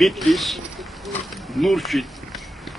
Bitlis, Nurşit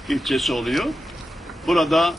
ilçesi oluyor. Burada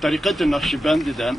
Tarikat-ı Nakşibendi'den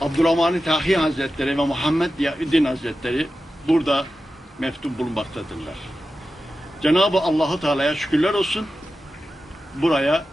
Abdurrahman Tahi Hazretleri ve Muhammed Yahuddin Hazretleri burada meftun bulunmaktadırlar. Cenab-ı Allahu Teala'ya şükürler olsun. Buraya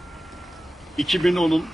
2010'un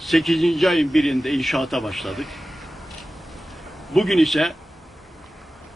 8. ayın birinde inşaata başladık. Bugün ise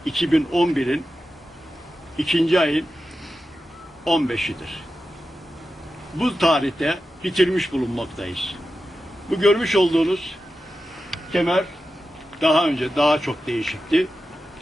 2011'in ikinci ayın 15'idir. Bu tarihte bitirmiş bulunmaktayız. Bu görmüş olduğunuz kemer daha önce daha çok değişikti.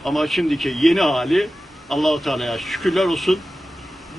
Ama şimdiki yeni hali Allahu Teala'ya şükürler olsun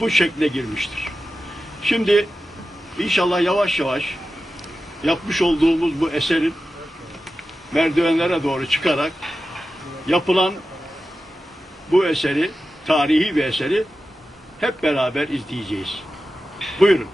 bu şekle girmiştir. Şimdi inşallah yavaş yavaş yapmış olduğumuz bu eserin merdivenlere doğru çıkarak yapılan bu eseri, tarihi bir eseri hep beraber izleyeceğiz. Buyurun.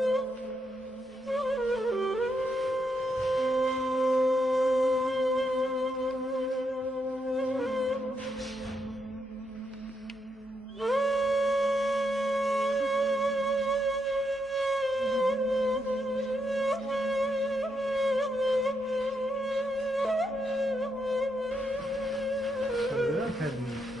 American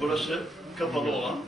Burası kapalı olan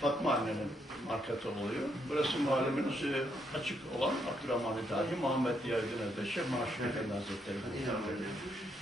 Fatma annenin markası oluyor. Burası mahallemin suyu açık olan Abdurrahman Dahi, Muhammed Diyardin Ödeşe, Maşur Efendi Hazretleri.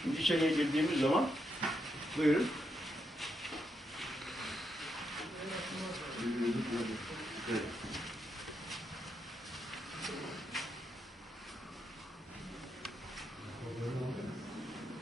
Şimdi içeriye girdiğimiz zaman buyurun.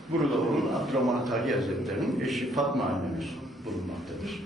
Burada onun Abdurrahman Dahi Hazretleri'nin eşi Fatma annemiz bulunmaktadır.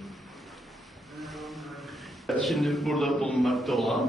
Şimdi burada bulunmakta olan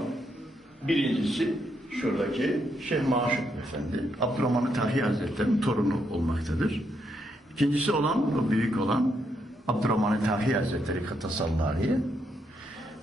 birincisi şuradaki Şeyh Maşuk Efendi, Abdurrahman Tahi Hazretleri'nin torunu olmaktadır. İkincisi olan, o büyük olan Abdurrahman Tahi Hazretleri Katasallariye.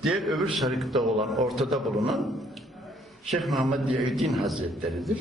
Diğer öbür sarıkta olan, ortada bulunan Şeyh Muhammed Diyaüddin Hazretleri'dir.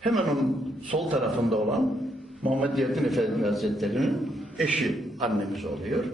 Hemen onun sol tarafında olan Muhammed Diyaüddin Efendi Hazretleri'nin eşi annemiz oluyor.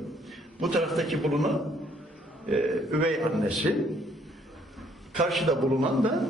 Bu taraftaki bulunan e, üvey annesi, karşıda bulunan da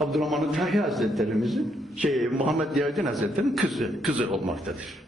Abdurrahman Tahi Hazretlerimizin, şey, Muhammed Diyaüddin Hazretleri'nin kızı, kızı olmaktadır.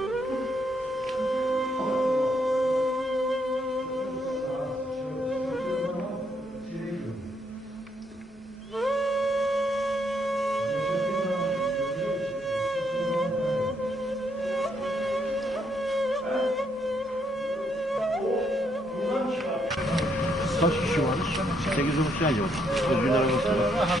Kaç kişi varmış? 8 9 tane yok. Özgürler arabası var.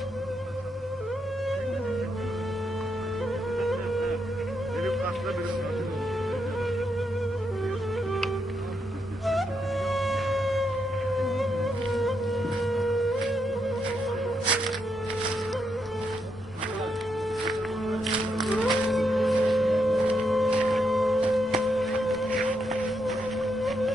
Benim karşıda benim